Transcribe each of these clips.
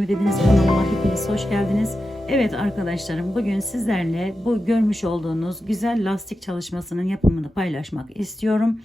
Örgümü dediğiniz kanalıma hepiniz hoş geldiniz. Evet arkadaşlarım bugün sizlerle bu görmüş olduğunuz güzel lastik çalışmasının yapımını paylaşmak istiyorum.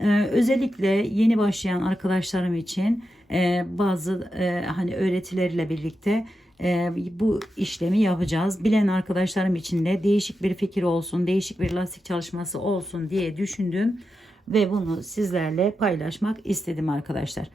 Ee, özellikle yeni başlayan arkadaşlarım için e, bazı e, hani öğretileriyle birlikte e, bu işlemi yapacağız. Bilen arkadaşlarım için de değişik bir fikir olsun, değişik bir lastik çalışması olsun diye düşündüm ve bunu sizlerle paylaşmak istedim arkadaşlar.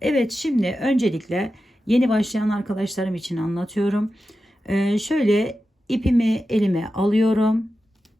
Evet şimdi öncelikle yeni başlayan arkadaşlarım için anlatıyorum. Ee, şöyle ipimi elime alıyorum.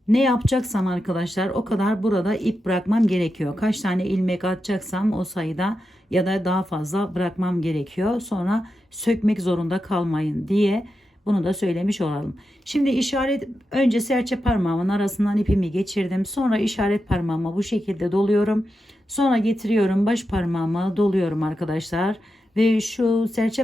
Ne yapacaksam arkadaşlar o kadar burada ip bırakmam gerekiyor. Kaç tane ilmek atacaksam o sayıda ya da daha fazla bırakmam gerekiyor. Sonra sökmek zorunda kalmayın diye bunu da söylemiş olalım. Şimdi işaret önce serçe parmağımın arasından ipimi geçirdim. Sonra işaret parmağıma bu şekilde doluyorum. Sonra getiriyorum baş parmağıma doluyorum arkadaşlar. Ve şu serçe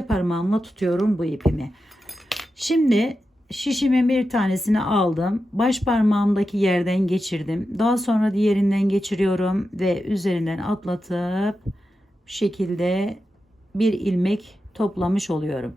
parmağımla tutuyorum bu ipimi. Şimdi şişimin bir tanesini aldım. Baş parmağımdaki yerden geçirdim. Daha sonra diğerinden geçiriyorum ve üzerinden atlatıp bu şekilde bir ilmek toplamış oluyorum.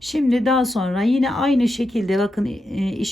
Şimdi daha sonra yine aynı şekilde bakın e,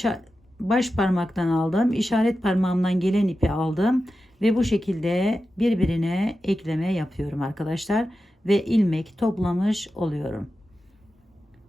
baş parmaktan aldım. işaret parmağımdan gelen ipi aldım ve bu şekilde birbirine ekleme yapıyorum arkadaşlar ve ilmek toplamış oluyorum.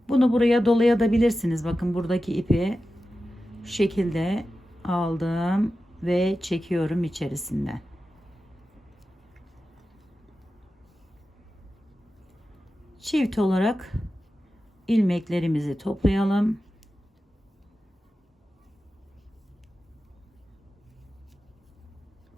Bunu buraya dolayabilirsiniz. Bakın buradaki ipi şu şekilde aldım ve çekiyorum içerisinden. Çift olarak ilmeklerimizi toplayalım.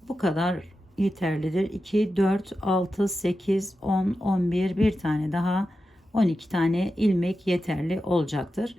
Bu kadar yeterlidir. 2, 4, 6, 8, 10, 11 bir tane daha 12 tane ilmek yeterli olacaktır.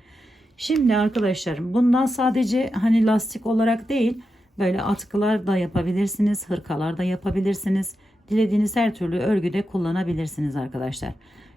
Şimdi arkadaşlarım bundan sadece hani lastik olarak değil böyle atkılar da yapabilirsiniz. Hırkalar da yapabilirsiniz. Dilediğiniz her türlü örgüde kullanabilirsiniz arkadaşlar.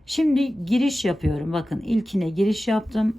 Şimdi giriş yapıyorum. Bakın ilkine giriş yaptım.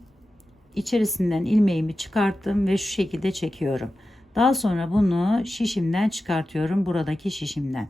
İçerisinden ilmeğimi çıkarttım ve şu şekilde çekiyorum. Daha sonra bunu şişimden çıkartıyorum. Buradaki şişimden.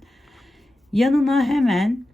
Yanına hemen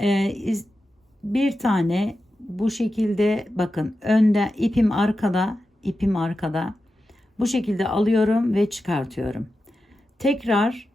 e, bir tane bu şekilde bakın önde ipim arkada ipim arkada bu şekilde alıyorum ve çıkartıyorum. Tekrar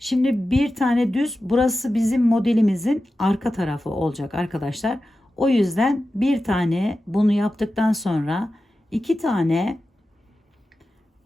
Şimdi bir tane düz burası bizim modelimizin arka tarafı olacak arkadaşlar. O yüzden bir tane bunu yaptıktan sonra iki tane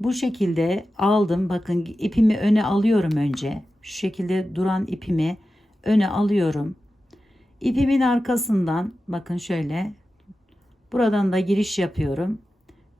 bu şekilde aldım. Bakın ipimi öne alıyorum önce. Şu şekilde duran ipimi öne alıyorum. İpimin arkasından bakın şöyle buradan da giriş yapıyorum.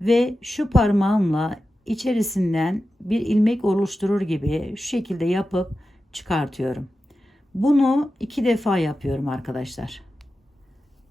Ve şu parmağımla içerisinden bir ilmek oluşturur gibi şu şekilde yapıp çıkartıyorum. Bunu iki defa yapıyorum arkadaşlar.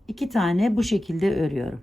İki tane bu şekilde örüyorum.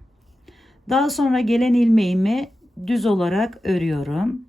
Daha sonra gelen ilmeğimi düz olarak örüyorum.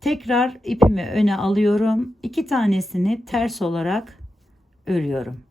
Tekrar ipimi öne alıyorum. İki tanesini ters olarak örüyorum.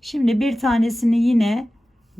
Şimdi bir tanesini yine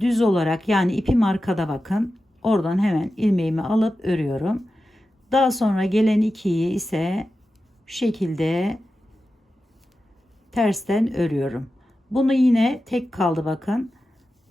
düz olarak yani ipim arkada bakın. Oradan hemen ilmeğimi alıp örüyorum. Daha sonra gelen ikiyi ise şu şekilde tersten örüyorum. Bunu yine tek kaldı bakın.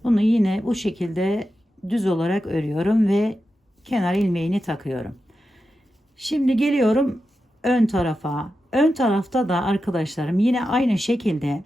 Bunu yine bu şekilde düz olarak örüyorum ve kenar ilmeğini takıyorum. Şimdi geliyorum ön tarafa. Ön tarafta da arkadaşlarım yine aynı şekilde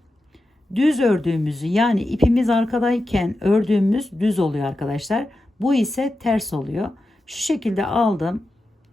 düz ördüğümüzü yani ipimiz arkadayken ördüğümüz düz oluyor arkadaşlar. Bu ise ters oluyor. Şu şekilde aldım.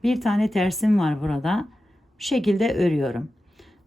Bir tane tersim var burada. Bu şekilde örüyorum.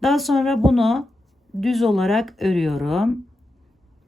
Daha sonra bunu düz olarak örüyorum.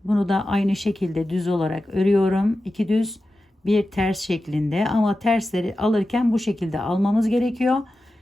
Bunu da aynı şekilde düz olarak örüyorum. İki düz bir ters şeklinde ama tersleri alırken bu şekilde almamız gerekiyor.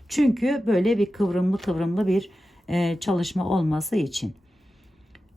Çünkü böyle bir kıvrımlı kıvrımlı bir e, çalışma olması için.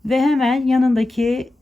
Ve hemen yanındaki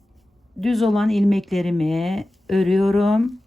düz olan ilmeklerimi örüyorum.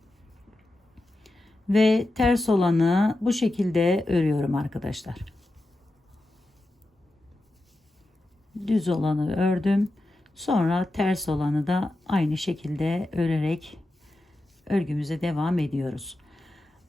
Ve ters olanı bu şekilde örüyorum arkadaşlar. Düz olanı ördüm. Sonra ters olanı da aynı şekilde örerek örgümüze devam ediyoruz.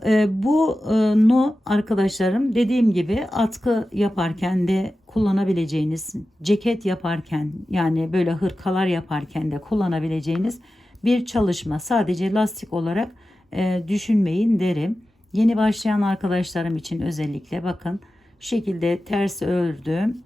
Ee, bunu arkadaşlarım dediğim gibi atkı yaparken de kullanabileceğiniz, ceket yaparken yani böyle hırkalar yaparken de kullanabileceğiniz bir çalışma. Sadece lastik olarak e, düşünmeyin derim. Yeni başlayan arkadaşlarım için özellikle bakın şekilde ters ördüm,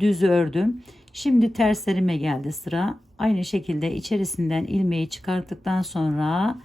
düz ördüm. Şimdi terslerime geldi sıra. Aynı şekilde içerisinden ilmeği çıkarttıktan sonra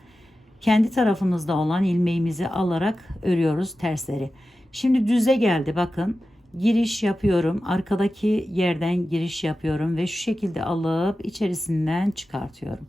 kendi tarafımızda olan ilmeğimizi alarak örüyoruz tersleri. Şimdi düze geldi bakın. Giriş yapıyorum. Arkadaki yerden giriş yapıyorum ve şu şekilde alıp içerisinden çıkartıyorum.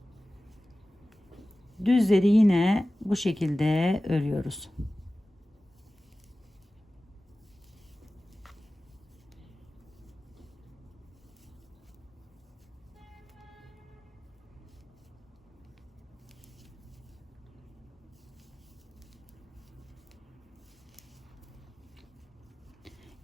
Düzleri yine bu şekilde örüyoruz.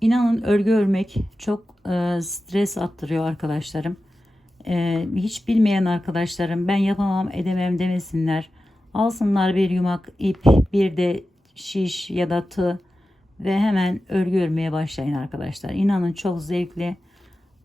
İnanın örgü örmek çok e, stres attırıyor arkadaşlarım. E, hiç bilmeyen arkadaşlarım ben yapamam edemem demesinler. Alsınlar bir yumak ip bir de şiş ya da tığ ve hemen örgü örmeye başlayın arkadaşlar. İnanın çok zevkli.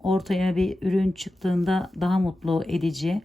Ortaya bir ürün çıktığında daha mutlu edici.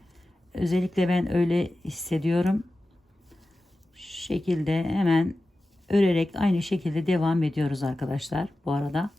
Özellikle ben öyle hissediyorum. Şu şekilde hemen örerek aynı şekilde devam ediyoruz arkadaşlar bu arada.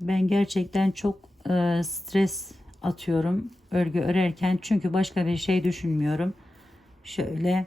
Ben gerçekten çok e, stres atıyorum örgü örerken çünkü başka bir şey düşünmüyorum. Şöyle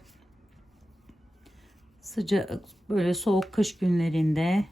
sıcak böyle soğuk kış günlerinde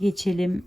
geçelim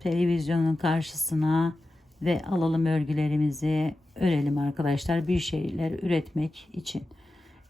televizyonun karşısına ve alalım örgülerimizi örelim arkadaşlar bir şeyler üretmek için.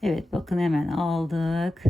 Evet bakın hemen aldık.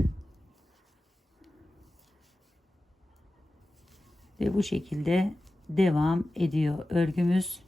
Ve bu şekilde devam ediyor örgümüz.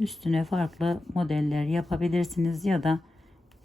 Üstüne farklı modeller yapabilirsiniz ya da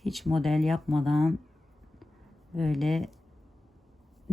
hiç model yapmadan böyle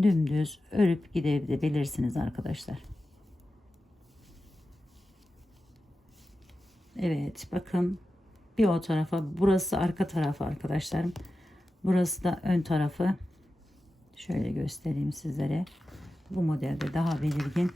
dümdüz örüp gidebilirsiniz arkadaşlar. Evet bakın bir o tarafa burası arka tarafı arkadaşlarım. Burası da ön tarafı. Şöyle göstereyim sizlere. Bu modelde daha belirgin.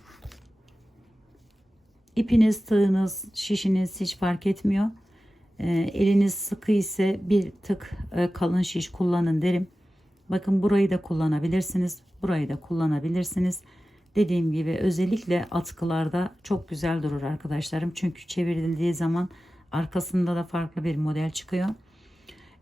İpiniz, tığınız, şişiniz hiç fark etmiyor. E, eliniz sıkı ise bir tık e, kalın şiş kullanın derim. Bakın burayı da kullanabilirsiniz. Burayı da kullanabilirsiniz. Dediğim gibi özellikle atkılarda çok güzel durur arkadaşlarım. Çünkü çevrildiği zaman arkasında da farklı bir model çıkıyor.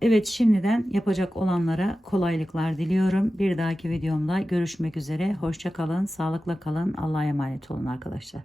Evet şimdiden yapacak olanlara kolaylıklar diliyorum. Bir dahaki videomda görüşmek üzere. Hoşça kalın, sağlıkla kalın. Allah'a emanet olun arkadaşlar.